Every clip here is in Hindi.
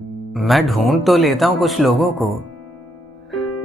मैं ढूंढ तो लेता हूँ कुछ लोगों को,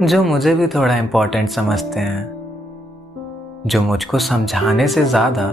जो मुझे भी थोड़ा इंपॉर्टेंट समझते हैं। जो मुझको समझाने से ज़्यादा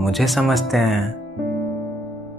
मुझे समझते हैं।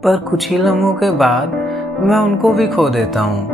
पर कुछ ही लम्हों के बाद मैं उनको भी खो देता हूँ।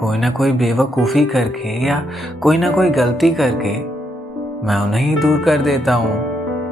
कोई ना कोई बेवकूफ़ी करके या कोई ना कोई गलती करके मैं उन्हें ही दूर कर देता हूँ।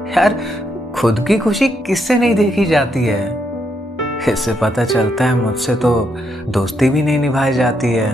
यार खुद की खुशी किससे नहीं देखी जाती है? इससे पता चलता है मुझसे तो दोस्ती भी नहीं निभाई जाती है।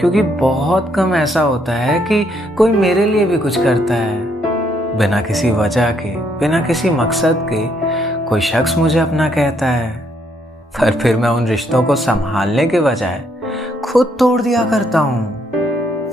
क्योंकि बहुत कम ऐसा होता है कि कोई मेरे लिए भी कुछ करता है। बिना किसी वजह के, बिना किसी मकसद के कोई शख्स मुझे अपना कहता है। पर फिर मैं उन रिश्तों को संभालने के बजाय खुद तोड़ दिया करता हूँ।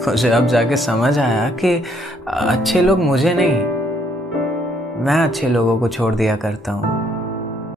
मुझे अब जाके समझ आया कि अच्छे लोग मुझे नहीं, मैं अच्छे लोगों को छोड़ दिया करता हूँ।